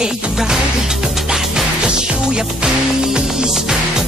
ain't right. Just show your face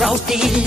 all day.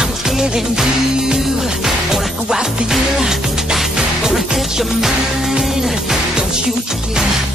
I'm telling you all how I feel. Gonna touch your mind, don't you care?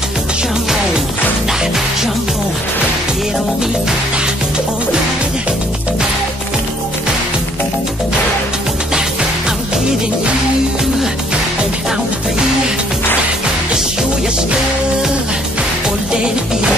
it feel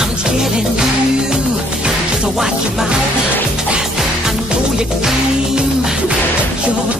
I'm telling you? Just watch your mouth. I know your name, but you're.